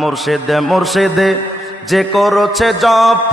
মুর্শিদে মুর্শিদে, যে করছে জপ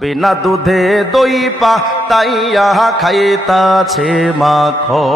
বিনা দুধে দই পা তাইয়া খাইতাছে মাখো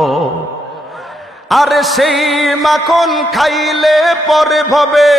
আরে সেই মাখন খাইলে পরে ভবে,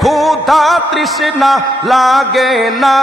ক্ষুধা তৃষ্ণা লাগে না।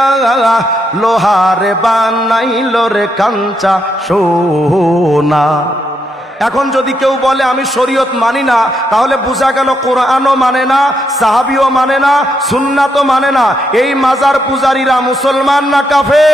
লোহারে বানাইল রে কাঞ্চা সোনা। এখন যদি কেউ বলে, আমি শরীয়ত মানি না, তাহলে বোঝা গেল কোরআনও মানে না, সাহাবিও মানে না, সুন্নাতও মানে না। এই মাজার পূজারীরা মুসলমান না কাফে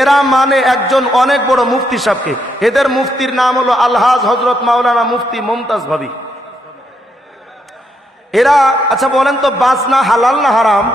এরা মানে একজন অনেক বড় মুফতি সাহেবকে। এদের মুফতির নাম হলো আলহাজ হজরত মাওলানা মুফতি মুমতাজ ভাবি। এরা আচ্ছা বলেন তো, বাজনা হালাল না হারাম?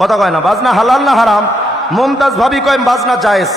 কথা কয় না, বাজনা হালাল না হারাম? মুমতাজ ভাবি কয়, বাজনা জায়েজ।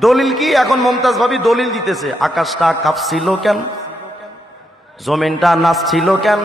দলিল কি? এখন মমতাজ ভাবি দলিল দিতেছে। আকাশটা কাঁপছিল কেন? জমিনটা নাচছিল কেন?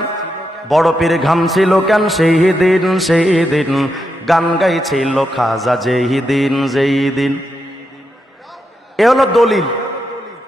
বড় পীর ঘামছিল কেন? সেই দিন সেই দিন গান গাইছিল খাজা, যেই দিন যেই দিন। এ হলো দলিল।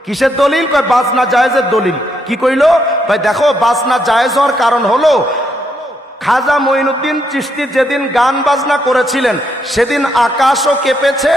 কিসের দলিল? কয়, বাজনা জায়েজের দলিল। কি কইলো? ভাই দেখো, বাজনা জায়েজ হওয়ার কারণ হলো খাজা মঈনুদ্দিন চিস্তি যেদিন গান বাজনা করেছিলেন, সেদিন আকাশও কেঁপেছে,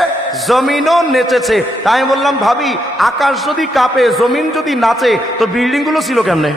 জমিনও নেচেছে। তাই বললাম, ভাবি, আকাশ যদি কাঁপে, জমিন যদি নাচে, তো বিল্ডিংগুলো ছিল কেমনে?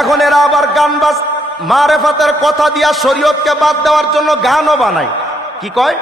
এখন এরা আবার গান বাজ, মারেফাতের কথা দিয়া শরীয়তকে বাদ দেওয়ার জন্য গানও বানায়। কি কয়?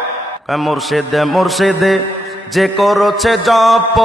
কয়, মুর্শিদে মুর্শিদে, যে করছে জপ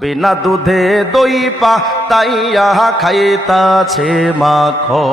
বিনা দুধে দই পা তাইয়া খাইতাছে মাখো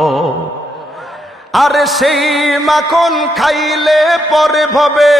আরে সেই মাখন খাইলে পরে ভবে,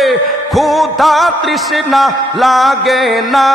ক্ষুধা তৃষ্ণা লাগে না।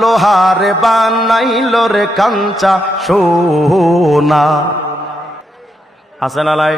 লোহারে বানাইল রে কাঞ্চা সোনা। আসেন আলাই,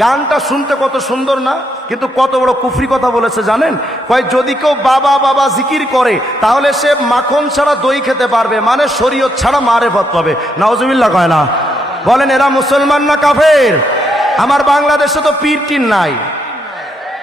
গানটা শুনতে কত সুন্দর না? কিন্তু কত বড় কুফরি কথা বলেছে জানেন? কয়, যদি কেউ বাবা বাবা জিকির করে, তাহলে সে মাখন ছাড়া দই খেতে পারবে মানে শরীয়ত ছাড়া মারে পথ পাবে। নওজুবিল্লা কয় না। বলেন, এরা মুসলমান না কাফের? আমার বাংলাদেশে তো পীর টিন নাই।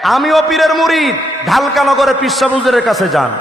আমিও পীরের মুরিদ। ঢালকানগরে পিসাবুজের কাছে যান।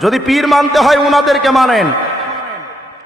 যদি পীর মানতে হয়, উনাদেরকে মানেন।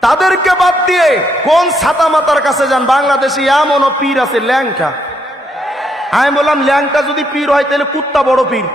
তাদেরকে বাদ দিয়ে কোন ছাতা মাতার কাছে যান? বাংলাদেশে এমনও পীর আছে, ল্যাংটা। আমি বললাম ল্যাংটা যদি পীর হয় তাহলে কুত্তা বড় পীর।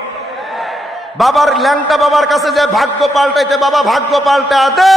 বাবার ল্যাংটা বাবার কাছে যে ভাগ্য পাল্টাইতে বাবা ভাগ্য পাল্টা দে।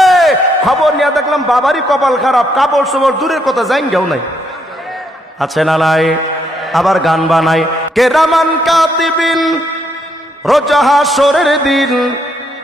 খবর নিয়ে দেখলাম বাবারই কপাল খারাপ কাপড় সবর দূরের কথা যাই কেউ নাই। আছে না নাই? আবার গান বানাই। কেরামান কাতিবিন রোজাহাসরের দিন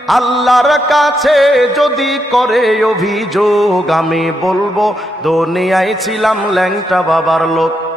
আল্লাহর কাছে যদি করে অভিযোগ আমি বলব দুনিয়ায় ছিলাম ল্যাংটা বাবার লোক।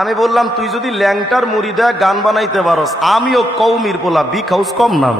আমি বললাম, তুই যদি ল্যাংটার মুড়ি দেয়া গান বানাইতে পারস, আমিও কৌমির বলা বিগ হাউস কম নাম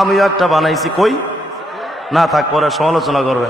আমিও একটা বানাইছি, কই? না থাক, পরে সমালোচনা করবে।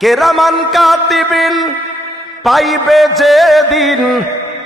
কেরামান কাতিবিন পাইবে যেদিন,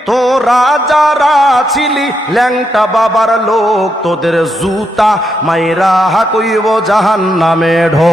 তোরা যারা ছিলি ল্যাংটা বাবার লোক, তোদের জুতা মাইরা কইব জাহান নামে ঢো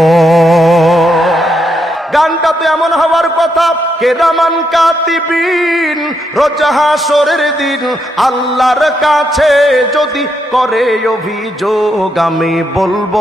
গানটা তো এমন হওয়ার কথা কেরামান কাতিবিন রোজাহাসরের দিন, আল্লাহর কাছে যদি করে অভিযোগ, আমি বলব,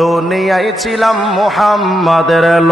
দুনিয়ায় ছিলাম মোহাম্মদের ল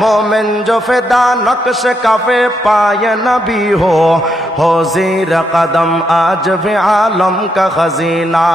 মোমেন জফেদা নকশ কাফে পায় না হো হজির কদম আজ ভি আলম কা খজিনা।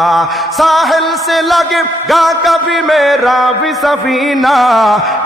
সাহিল সে লাগে, গা কবি মে ভি সফিনা।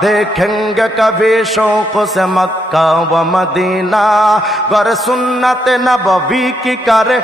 দেখেঙ্গে কবি শোক সে মক্কা ও মদিনা। গর সুন্নত নববি কি করে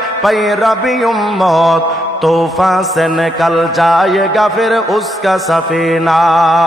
রবি উম্মত? তোফা সে নিকল যায়েগা ফির উসকা সফিনা।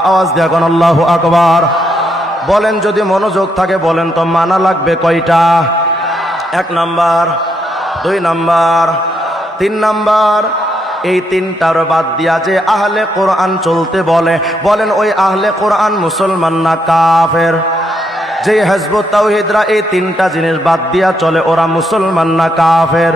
আওয়াজ দিয়া কোন, আল্লাহ আকবার। বলেন যদি মনোযোগ থাকে, বলেন তো, মানা লাগবে কয়টা? এক নাম্বার, দুই নাম্বার, তিন নাম্বার। এই তিনটার বাদ দিয়া যে আহলে কোরআন চলতে বলে, বলেন ওই আহলে কোরআন মুসলমান না কাফের? যে তাওহিদরা এই তিনটা জিনিস বাদ দিয়া চলে, ওরা মুসলমান না কাফের?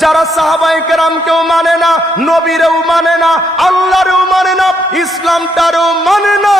যারা সাহাবাই কেরাম কেউ মানে না, নবীরেও মানে না, আল্লাহরেও মানে না, ইসলামটারও মানে না,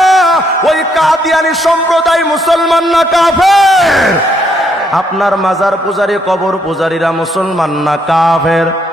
ওই কাদিয়ানি সম্প্রদায় মুসলমান না কাফের? আপনার মাজার পূজারী কবর পূজারীরা মুসলমান না কাফের?